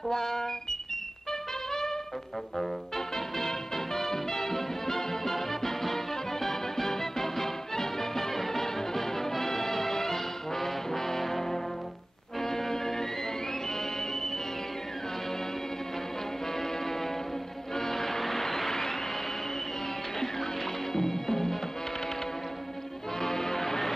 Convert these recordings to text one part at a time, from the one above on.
wah, wah.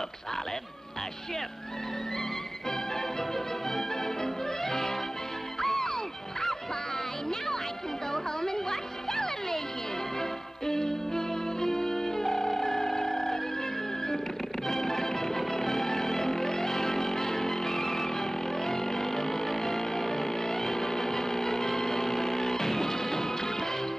Look, Olive, a ship.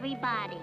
Everybody?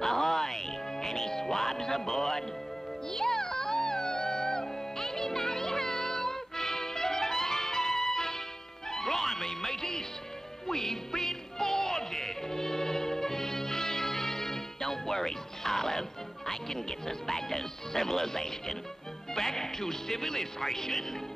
Ahoy! Any swabs aboard? You! Anybody home? Blimey, mateys! We've been worry, Olive. I can get us back to civilization. Back to civilization?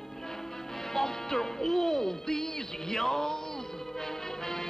After all these years?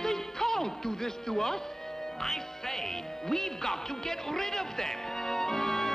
They can't do this to us. I say, we've got to get rid of them.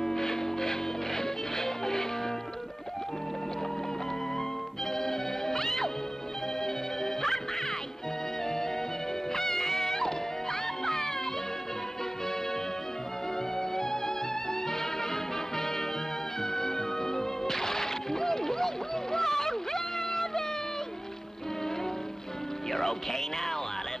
You're okay now, Olive.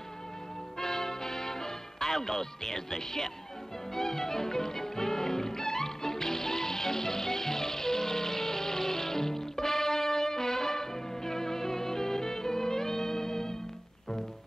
I'll go steers the ship.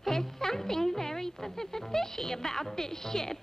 There's something very fishy about this ship.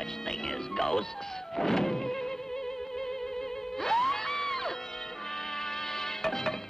Such thing as ghosts.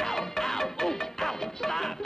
Ow, ow, ooh, ow, stop.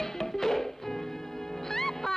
Popeye!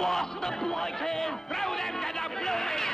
Lost the blighted! Throw them to the blooming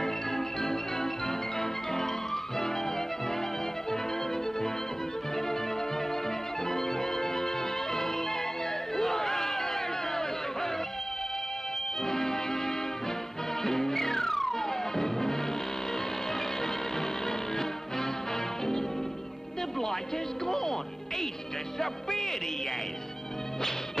The blight is gone. He's disappeared, he has.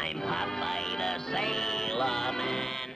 I'm Popeye the Sailor Man.